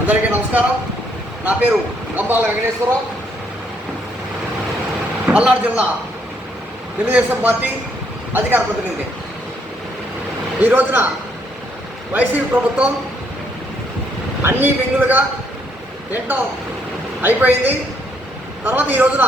అందరికీ నమస్కారం. నా పేరు గంబాల వెంకటేశ్వరరావు. పల్నాడు జిల్లా తెలుగుదేశం పార్టీ అధికార ప్రతినిధి. ఈ రోజున వైసీపీ ప్రభుత్వం అన్ని వింగులుగా తింటాం అయిపోయింది. తర్వాత ఈ రోజున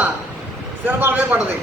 సినిమా మీద పడ్డది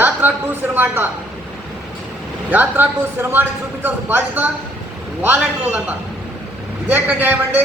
యాత్ర టూ సినిమా అంట. యాత్ర టూ సినిమాని చూపించాల్సిన బాధ్యత వాలంటీర్లదంట ఇదే న్యాయం అండి.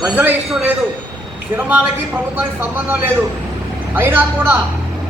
ప్రజల ఇష్టం లేదు. సినిమాలకి ప్రభుత్వానికి సంబంధం లేదు. అయినా కూడా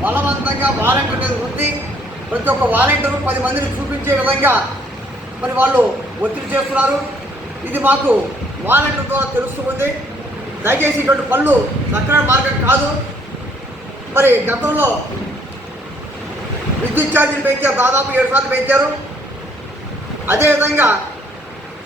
బలవంతంగా వాలంటీర్ మీద ఉంది. ప్రతి ఒక్క వాలంటీర్ పది మందిని చూపించే విధంగా మరి వాళ్ళు ఒత్తిడి చేస్తున్నారు. ఇది మాకు వాలంటీర్ ద్వారా తెలుస్తుంది. దయచేసి ఇటువంటి పనులు సక్రమ మార్గం కాదు. మరి గతంలో విద్యుత్ ఛార్జీలు పెంచారు. దాదాపు ఏడు సార్లు పెంచారు. అదేవిధంగా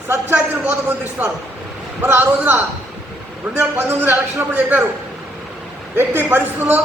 సర్ఛార్జీలు బోధ పొందిస్తారు మరి ఆ రోజున రెండు వేల పంతొమ్మిది ఎలక్షన్ అప్పుడు చెప్పారు. ఎట్టి పరిస్థితుల్లో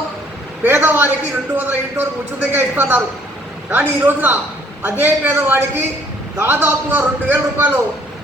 పేదవారికి రెండు వందల ఇంటి వరకు ఉచితంగా ఇస్తున్నారు. కానీ ఈ రోజున అదే పేదవాడికి దాదాపుగా రెండు వేల రూపాయలు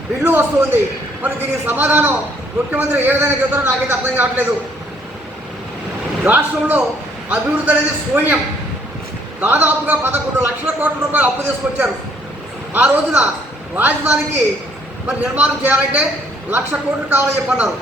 బిల్లు వస్తుంది. మరి దీనికి సమాధానం ముఖ్యమంత్రి ఏ విధంగా చెప్తారో నాకైతే అర్థం కావట్లేదు. రాష్ట్రంలో అభివృద్ధి అనేది శూన్యం. దాదాపుగా పదకొండు లక్షల కోట్ల రూపాయలు అప్పు తీసుకొచ్చారు. ఆ రోజున రాజధానికి మరి నిర్మాణం చేయాలంటే లక్ష కోట్లు కావాలని చెప్పన్నారు.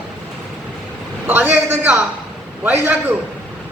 అదేవిధంగా వైజాగ్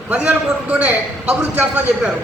పదివేల కోట్లతోనే అభివృద్ధి చేస్తామని చెప్పారు.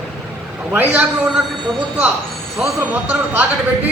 వైజాగ్లో ఉన్నటువంటి ప్రభుత్వ సంవత్సరం మొత్తం కూడా తాకట్టు పెట్టి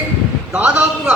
దాదాపుగా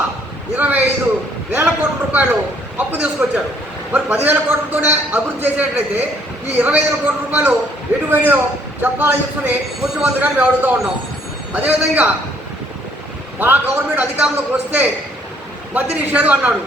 ఇరవై ఐదు వేల కోట్ల రూపాయలు అప్పు తీసుకొచ్చారు. మరి పదివేల కోట్లతోనే అభివృద్ధి చేసేటట్లయితే ఈ ఇరవై ఐదు కోట్ల రూపాయలు ఎటువైనా చెప్పాలని చెప్పని ముఖ్యమంత్రి గారిని మేము అడుగుతూ ఉన్నాం. అదేవిధంగా మా గవర్నమెంట్ అధికారంలోకి వస్తే మద్య నిషేధం అన్నాడు.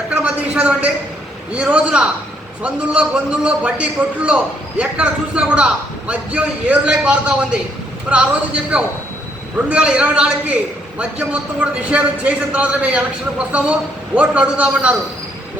ఎక్కడ మద్య నిషేధం అంటే? ఈ రోజున సందుల్లో గొంతుల్లో బడ్డీ కొట్టుల్లో ఎక్కడ చూసినా కూడా మద్యం ఏరులై పారుతూ ఉంది. మరి ఆ రోజు చెప్పాం రెండు వేల ఇరవై నాలుగుకి మద్యం మొత్తం కూడా నిషేధం చేసిన తర్వాత మేము ఎలక్షన్కి వస్తాము ఓట్లు అడుగుతామన్నారు.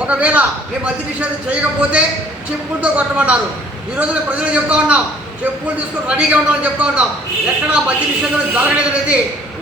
ఒకవేళ మేము మద్య నిషేధం చేయకపోతే చెప్పులతో కొట్టమన్నారు. ఈ రోజున మేము ప్రజలు చెప్తా ఉన్నాం చెప్పులు తీసుకొని రెడీగా ఉండాలని చెప్తా ఉన్నాం. ఎక్కడ మద్య నిషేధం జరగలేదు అనేది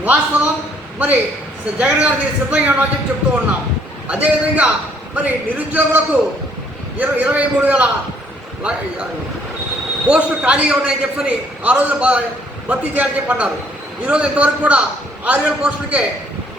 వాస్తవం. మరి జగన్ గారు దీనికి సిద్ధంగా ఉన్నామని చెప్పి చెప్తూ ఉన్నాం. అదేవిధంగా మరి నిరుద్యోగులకు ఇరవై ఇరవై మూడు వేల పోస్టులు ఖాళీగా ఉన్నాయని చెప్పని ఆ రోజు భర్తీ చేయాలని చెప్పి అన్నారు. ఈరోజు ఇంతవరకు కూడా ఆరు వేల పోస్టులకే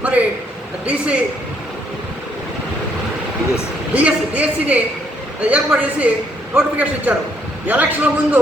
మరి డీసీ డిఎస్ డిఎస్సిని ఏర్పాటు చేసి నోటిఫికేషన్ ఇచ్చారు. ఎలక్షన్ ముందు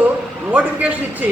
నోటిఫికేషన్ ఇచ్చి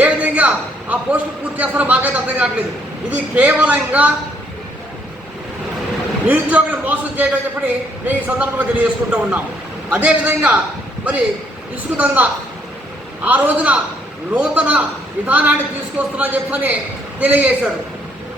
ఏ విధంగా ఆ పోస్టులు పూర్తి చేస్తారో మాకైతే అర్థం కావట్లేదు. ఇది కేవలంగా నిరుద్యోగులు మోసం చేయడం చెప్పని నేను ఈ సందర్భంగా తెలియజేసుకుంటూ ఉన్నాం అదేవిధంగా మరి ఇసుక దందా ఆ రోజున నూతన విధానాన్ని తీసుకొస్తున్నా చెప్పని తెలియజేశారు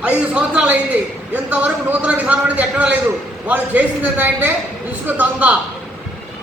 ఐదు సంవత్సరాలు అయింది. ఇంతవరకు నూతన విధానం అనేది ఎక్కడా లేదు. వాళ్ళు చేసింది ఏంటంటే ఇసుక దందా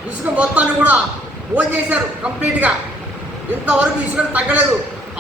ఇసుక మొత్తాన్ని కూడా ఓన్ చేశారు కంప్లీట్గా. ఇంతవరకు ఇసుక తగ్గలేదు.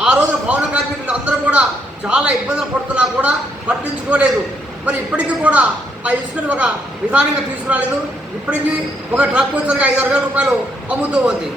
ఆ రోజు భవన కార్మికులు అందరూ కూడా చాలా ఇబ్బందులు పడుతున్నా కూడా పట్టించుకోలేదు. మరి ఇప్పటికీ కూడా ఆ ఇసుకను ఒక విధానంగా తీసుకురాలేదు. ఇప్పటికీ ఒక ట్రక్ వచ్చేసరికి ఐదు అరవై వేల రూపాయలు అమ్ముతూ ఉంది.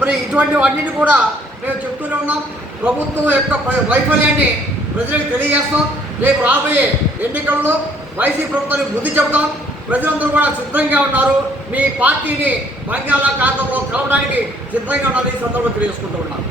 మరి ఇటువంటి వాటిని కూడా మేము చెప్తూనే ఉన్నాం. ప్రభుత్వం యొక్క వైఫల్యాన్ని ప్రజలకు తెలియజేస్తాం. రేపు రాబోయే ఎన్నికల్లో వైసీపీ ప్రభుత్వానికి బుద్ధి చెప్తాం ప్రజలందరూ కూడా సిద్ధంగా ఉన్నారు. మీ పార్టీని బంగాళాఖాతంలో కలవడానికి సిద్ధంగా ఉన్నారని ఈ సందర్భంగా తెలియజేసుకుంటూ ఉన్నాం.